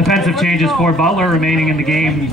Defensive changes for Butler remaining in the game.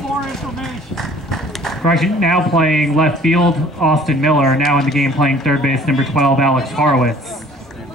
Correction, now playing left field, Austin Miller. Now in the game playing third base, number 12, Alex Horowitz.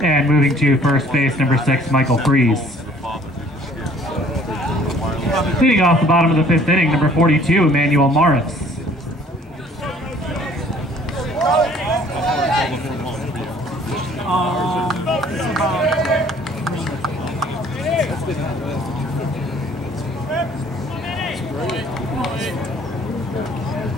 And moving to first base, number 6, Michael Freeze. Leading off the bottom of the fifth inning, number 42, Emmanuel Morris.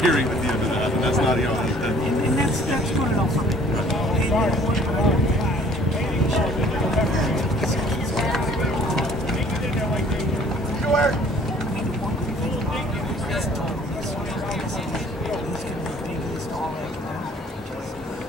Hearing at the end of that, and that's not the only. And, and that's that's good enough for me.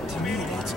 To me, that's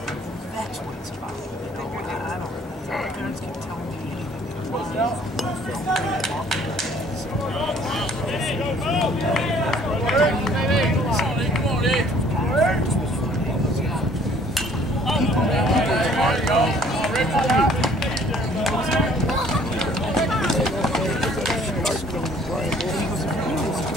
that's what it's about. You know, I, I don't. My parents can tell me anything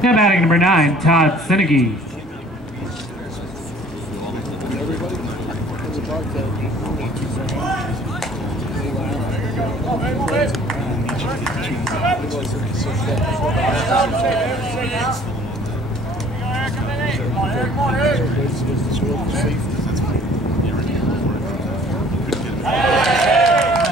Now batting number 9, Todd Senegi.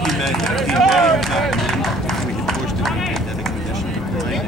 He may, he may have gotten in, we had pushed him to get that condition to play in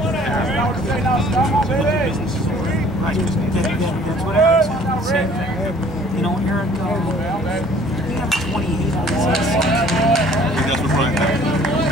businesses already. Right. That, that, that's what I was. Same thing. You know, Eric, uh, we have 28 on this. I think that's what Brian had.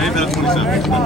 Maybe that's 27. I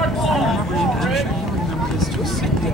remember, I remember this just sitting there.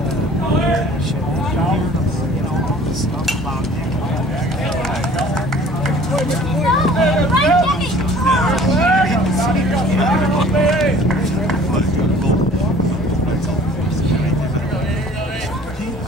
You know, all this stuff about him.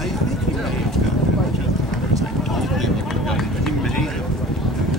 I think he may have gotten in, Jim. I don't think he would have gotten in. He may have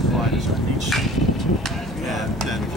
applied his reach. And then he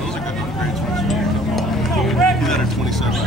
Those are good enough grades for him. He's at a 27.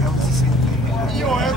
That was the same thing. We don't have,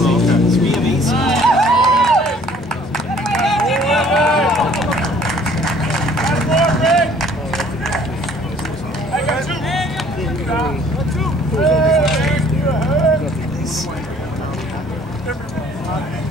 oh, okay. We have AC.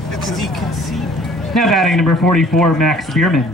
Because he conceived. Now batting number 44, Max Bierman.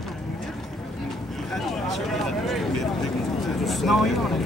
No, you know what I mean.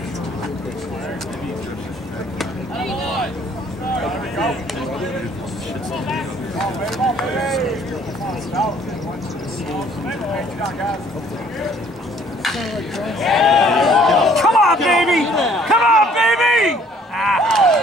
Come on, baby! Come on, baby! Ah.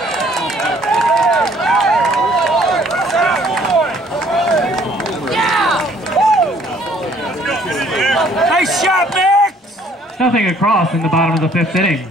Nothing across in the bottom of the fifth inning.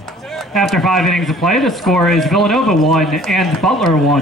After five innings of play, the score is Villanova 1 and Butler 1.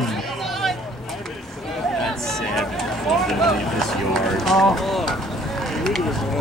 That's sad. I'm gonna leave this yard.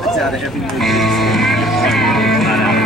It's out of every movie.